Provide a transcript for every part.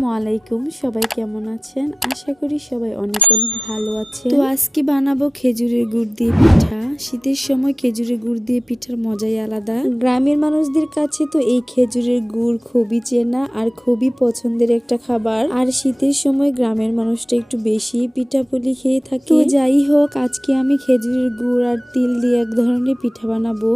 আসসালামু আলাইকুম, সবাই কেমন আছেন? আশা করি সবাই অনেক অনেক ভালো আছে তো আজকে বানাবো খেজুরের গুড় দিয়ে পিঠা। শীতের সময় খেজুরের গুড় দিয়ে পিঠার মজাই আলাদা। গ্রামের মানুষদের কাছে তো এই খেজুরের গুড় খুবই চেনা আর খুবই পছন্দের একটা খাবার। আর শীতের সময় গ্রামের মানুষটা একটু বেশি পিঠাপুলি খেয়ে থাকে। তো যাই হোক, আজকে আমি খেজুরের গুড় আর তিল দিয়ে এক ধরনের পিঠা বানাবো।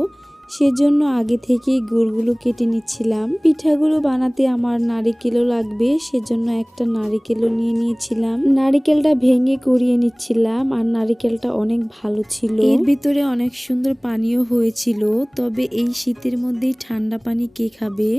সেজন্য আগে থেকেই গুড়গুলো কেটে নিচ্ছিলাম। পিঠাগুলো বানাতে আমার নারিকেলও লাগবে, সেজন্য একটা নারিকেলও নিয়ে নিয়েছিলাম। নারিকেলটা ভেঙে করিয়ে নিচ্ছিলাম, আর নারিকেলটা অনেক ভালো ছিল। এর ভিতরে অনেক সুন্দর পানীয় হয়েছিল, তবে এই শীতের মধ্যেই ঠান্ডা পানি কে খাবে?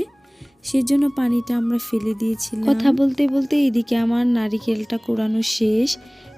সেজন্য পানিটা আমরা ফেলে দিয়েছিলাম। কথা বলতে বলতে এদিকে আমার নারিকেলটা কোরানো শেষ।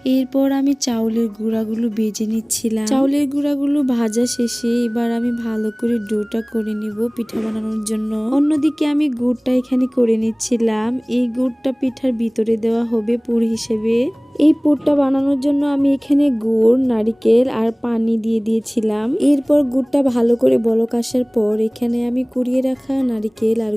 এরপর আমি চাউলের গুঁড়াগুলো বেজে নিচ্ছিলাম। চাউলের গুঁড়াগুলো ভাজা শেষে এবার আমি ভালো করে ডোটা করে নিব পিঠা বানানোর জন্য। অন্যদিকে আমি গুড়টা এখানে করে নিচ্ছিলাম। এই গুড়টা পিঠার ভিতরে দেওয়া হবে পুর হিসেবে। এই পুরটা বানানোর জন্য আমি এখানে গুড়, নারিকেল আর পানি দিয়ে দিয়েছিলাম। এরপর গুড়টা ভালো করে বলক আসার পর এখানে আমি কুড়িয়ে রাখা নারিকেল আর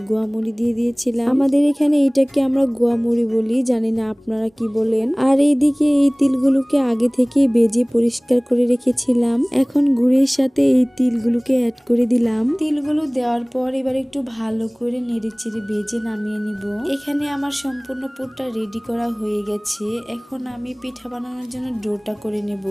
গোয়ামুড়ি দিয়ে দিয়েছিলাম। আমাদের এখানে এটাকে আমরা গোয়ামুড়ি বলি, জানি না আপনারা কি বলেন। আর এইদিকে এই তিলগুলোকে আগে থেকে বেজে পরিষ্কার করে রেখেছিলাম। এখন গুড়ের সাথে এই তিলগুলোকে অ্যাড করে দিলাম। তিলগুলো দেওয়ার পর এবার একটু ভালো করে নেড়ে চেড়ে বেজে নামিয়ে নিব। এখানে আমার সম্পূর্ণ পুরটা রেডি করা হয়ে গেছে। এখন আমি পিঠা বানানোর জন্য ডোটা করে নেব।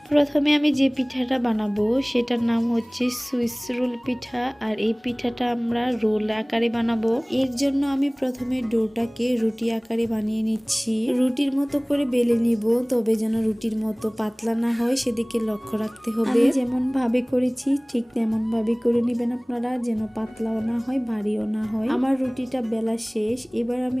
প্রথমে আমি যে পিঠাটা বানাবো সেটার নাম হচ্ছে সুইস রোল পিঠা আর এই পিঠাটা আমরা রোল আকারে বানাবো। এর জন্য আমি প্রথমে ডোটাকে রুটি আকারে বানিয়ে নিচ্ছি। রুটির মতো করে বেলে নিব তবে যেন রুটির মতো পাতলা না হয় সেদিকে লক্ষ্য রাখতে হবে। যেমন ভাবে করেছি ঠিক তেমন ভাবে করে নেবেন আপনারা যেন পাতলাও না হয় ভারীও না হয়। আমার রুটিটা বেলা শেষ এবার আমি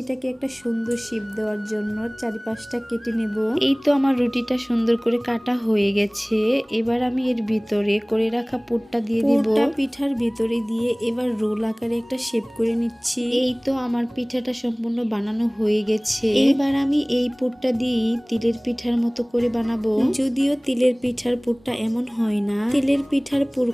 এটাকে একটা সুন্দর শিপ দেওয়ার জন্য চারিপাশটা কেটে নেব। এই তো আমার রুটিটা সুন্দর করে কাটা হয়ে গেছে। এবার আমি এর ভিতরে করে রাখা পুরটা দিয়ে দিব। পিঠার ভিতরে দিয়ে এবার রোল আকারে একটা শেপ করে নিচ্ছি। এই তো আমার পিঠাটা সম্পূর্ণ বানানো হয়ে গেছে। এবার আমি এই পুরটা দিয়ে তিলের পিঠার মতো করে বানাবো। যদিও তিলের পিঠার পুরটা এমন হয় না। তিলের পিঠার পুর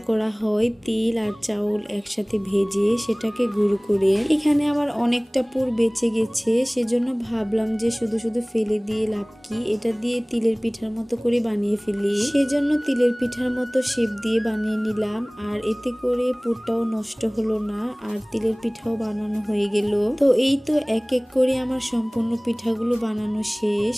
করা হয় তিল আর চাউল একসাথে ভেজে সেটাকে গুঁড়ো করে। এখানে আমার অনেকটা পুর বেঁচে গেছে। সেজন্য ভাবলাম যে শুধু শুধু ফেলে দিয়ে লাভ কি এটা দিয়ে তিলের পিঠার মতো করে বানিয়ে ফেলি? সেজন্য তিলের পিঠার মতো শেপ দিয়ে বানিয়ে নিলাম, আর এতে করে পুরটাও নষ্ট হলো না, আর তিলের পিঠাও বানানো হয়ে গেল। তো এই তো এক এক করে আমার সম্পূর্ণ পিঠাগুলো বানানো শেষ।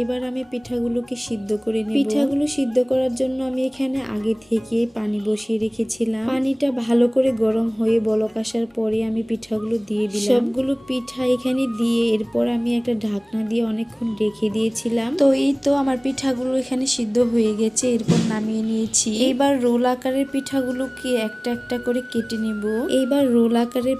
এবার আমি পিঠাগুলোকে সিদ্ধ করে নিই পিঠাগুলো সিদ্ধ করার জন্য আমি এখানে আগে থেকে পানি বসিয়ে রেখেছিলাম। পানিটা ভালো করে গরম হয়ে বলক আসার পরে আমি পিঠাগুলো দিয়ে দিলাম। সবগুলো পিঠা এখানে দিয়ে এরপর আমি একটা ঢাকনা দিয়ে অনেকক্ষণ রেখে দিয়েছিলাম। তো এই তো আমার পিঠাগুলো এখানে সিদ্ধ হয়ে গেছে এরপর নামিয়ে নিয়েছি। এবার রোল আকারের পিঠাগুলোকে একটা একটা করে কেটে নেব। এইবার রোল আকারের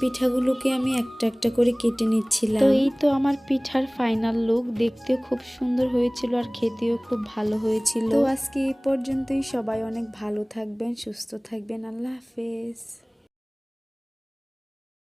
পিঠাগুলোকে আমি একটা একটা করে কেটে নিচ্ছিলাম। তো এই তো আমার পিঠার ফাইনাল লুক দেখতেও খুব সুন্দর হয়েছিল আর খেতেও খুব ভালো হয়েছিল। তো আজকে এই পর্যন্তই। সবাই অনেক ভালো থাকবেন সুস্থ থাকবেন। আল্লাহ হাফেজ।